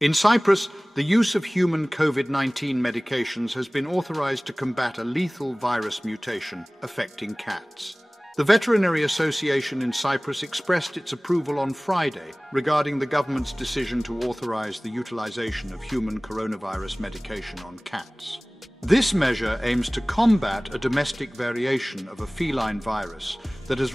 In Cyprus, the use of human COVID 19 medications has been authorized to combat a lethal virus mutation affecting cats. The Veterinary Association in Cyprus expressed its approval on Friday regarding the government's decision to authorize the utilization of human coronavirus medication on cats. This measure aims to combat a domestic variation of a feline virus that has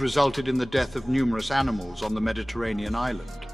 resulted in the death of numerous animals on the Mediterranean island.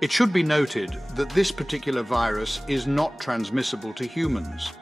It should be noted that this particular virus is not transmissible to humans.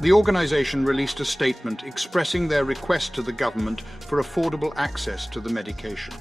The organisation released a statement expressing their request to the government for affordable access to the medication.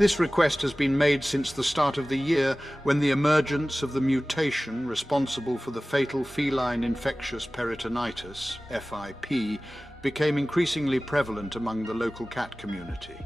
This request has been made since the start of the year when the emergence of the mutation responsible for the fatal feline infectious peritonitis, FIP, became increasingly prevalent among the local cat community.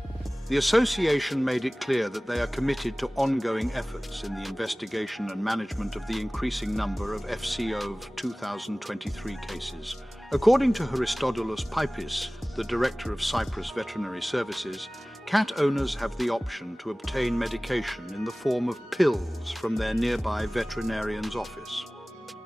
The association made it clear that they are committed to ongoing efforts in the investigation and management of the increasing number of FCO 2023 cases. According to Christodoulos Pipis, the director of Cyprus Veterinary Services, cat owners have the option to obtain medication in the form of pills from their nearby veterinarian's office.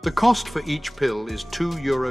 The cost for each pill is €2.50 Euro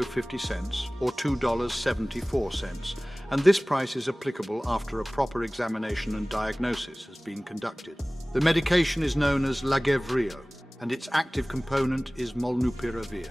or $2.74 and this price is applicable after a proper examination and diagnosis has been conducted. The medication is known as Lagevrio, and its active component is molnupiravir.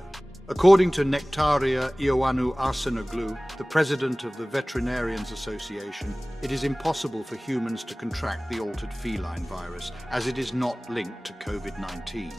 According to Nectaria Ioannou Arsenoglou, the president of the Veterinarians Association, it is impossible for humans to contract the altered feline virus, as it is not linked to COVID-19.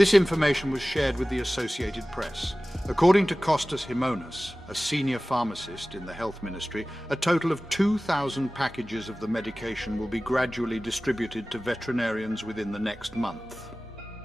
This information was shared with the Associated Press. According to Kostas Himonas, a senior pharmacist in the Health Ministry, a total of 2,000 packages of the medication will be gradually distributed to veterinarians within the next month.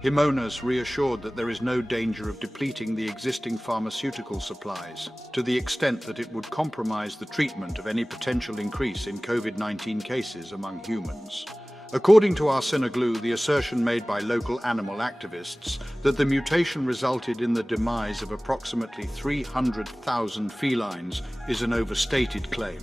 Himonas reassured that there is no danger of depleting the existing pharmaceutical supplies to the extent that it would compromise the treatment of any potential increase in COVID-19 cases among humans. According to Arsenoglou, the assertion made by local animal activists that the mutation resulted in the demise of approximately 300,000 felines is an overstated claim.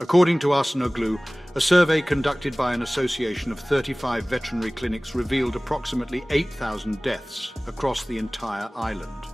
According to Arsenoglou, a survey conducted by an association of 35 veterinary clinics revealed approximately 8,000 deaths across the entire island.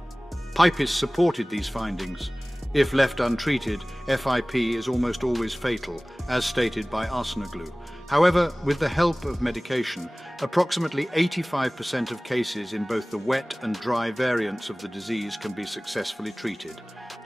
Pipis supported these findings. If left untreated, FIP is almost always fatal, as stated by Arsenoglou, However, with the help of medication, approximately 85% of cases in both the wet and dry variants of the disease can be successfully treated,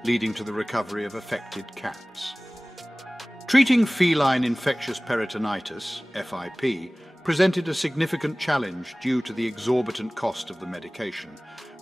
leading to the recovery of affected cats. Treating feline infectious peritonitis, FIP, presented a significant challenge due to the exorbitant cost of the medication,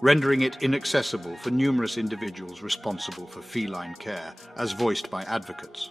rendering it inaccessible for numerous individuals responsible for feline care, as voiced by advocates.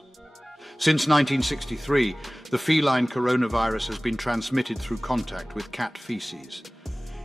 Since 1963, the feline coronavirus has been transmitted through contact with cat feces.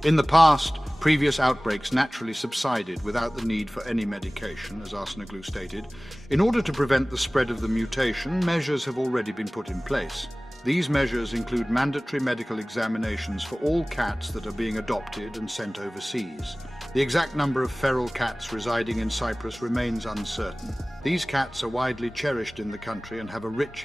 In the past, previous outbreaks naturally subsided without the need for any medication, as Arsenoglou stated. In order to prevent the spread of the mutation, measures have already been put in place. These measures include mandatory medical examinations for all cats that are being adopted and sent overseas. The exact number of feral cats residing in Cyprus remains uncertain. These cats are widely cherished in the country and have a rich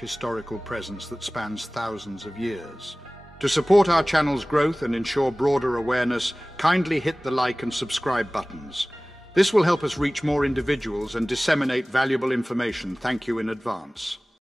historical presence that spans thousands of years. To support our channel's growth and ensure broader awareness, kindly hit the like and subscribe buttons. This will help us reach more individuals and disseminate valuable information. Thank you in advance.